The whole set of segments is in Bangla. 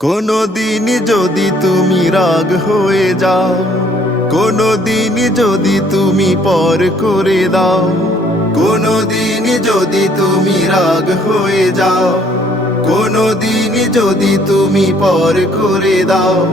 কোনো দিন যদি তুমি রাগ হয়ে যাও কোনো দিন যদি তুমি পর করে দাও কোনো দিন যদি তুমি রাগ হয়ে যাও কোনো দিন যদি তুমি পর করে দাও।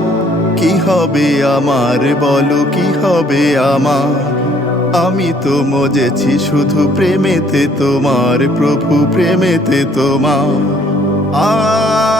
কি হবে আমার বলো, কি হবে আমার? আমি তো মজেছি শুধু প্রেমেতে তোমার, প্রভু প্রেমেতে তোমার। আ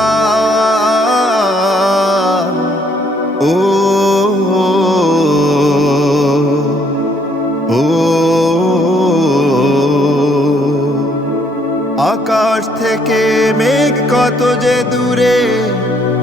ও ও আকাশ থেকে মেঘ কত যে দূরে,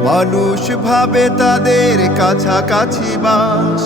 মানুষ ভাবে তাদের কাছাকাছি বাস।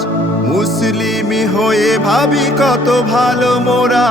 মুসলিমি হয়ে ভাবি কত ভালো মোরা,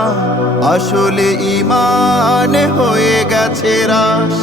আসলে ইমান হয়ে গেছে রাস।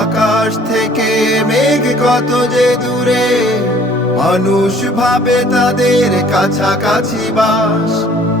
আকাশ থেকে মেঘ কত যে দূরে মানুষ ভাবে তাদের কাছাকাছি বাস।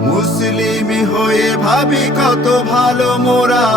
মুসলিম হয়ে ভাবি কত ভালো মোরা।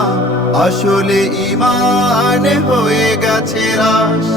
আসলে ইমান হয়ে গেছে রাস।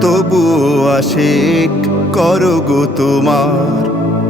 তবুও আশেক করো গো তোমার।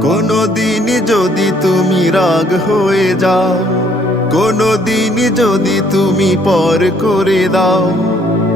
কোনো দিন যদি তুমি রাগ হয়ে যাও কোনো দিন যদি তুমি পর করে দাও।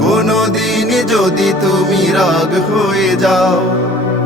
কোনো দিন যদি তুমি রাগ হয়ে যাও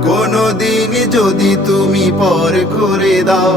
কোনো দিন যদি তুমি পর করে দাও,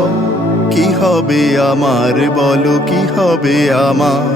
কি হবে আমার বলো, কি হবে আমার?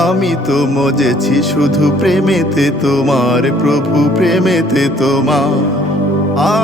আমি তো মজেছি শুধু প্রেমেতে তোমার, প্রভু প্রেমেতে তোমার। আ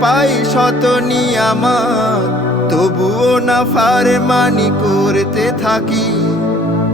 পাই শত নিয়ামাত তবুও না ফারমানি করতে থাকি।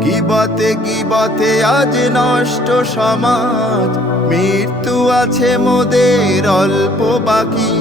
গিবতে গিবতে আজ নষ্ট সমাজ। মৃত্যু আছে মোদের অল্প বাকি।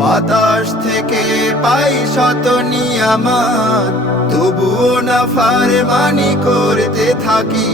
বাতাস থেকে পাই শত নিয়ামাত তবুও না ফারমানি করতে থাকি।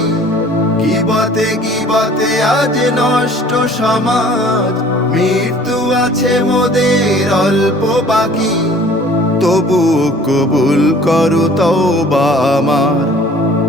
গিবতে গিবতে আজ নষ্ট সমাজ। মৃত্যু আছে মোদের, অল্প বাকি। তবু কবুল করো তওবা আমার।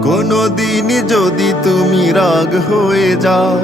কোনো দিন যদি তুমি রাগ হয়ে যাও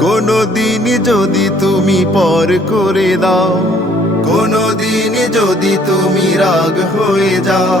কোনো দিন যদি তুমি পর করে দাও কোনো দিন যদি তুমি রাগ হয়ে যাও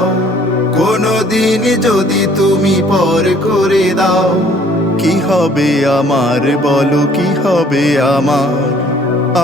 কোনো দিন যদি তুমি পর করে দাও। হবে আমার? বলো, কি হবে আমার?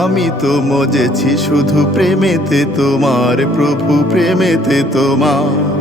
আমি তো মজেছি শুধু প্রেমেতে তোমার, প্রভু প্রেমেতে তোমার।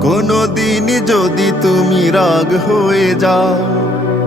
কোনো দিন যদি তুমি রাগ হয়ে যাও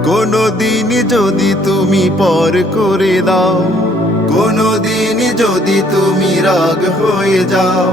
কোনো দিন যদি তুমি পর করে দাও কোনো দিন যদি তুমি রাগ হয়ে যাও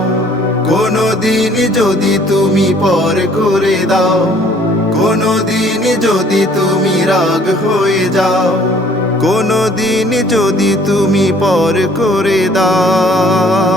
কোনো দিন যদি তুমি পর করে দাও। যদি তুমি রাগ হয়ে যাও কোনো দিন যদি তুমি পর করে দাও।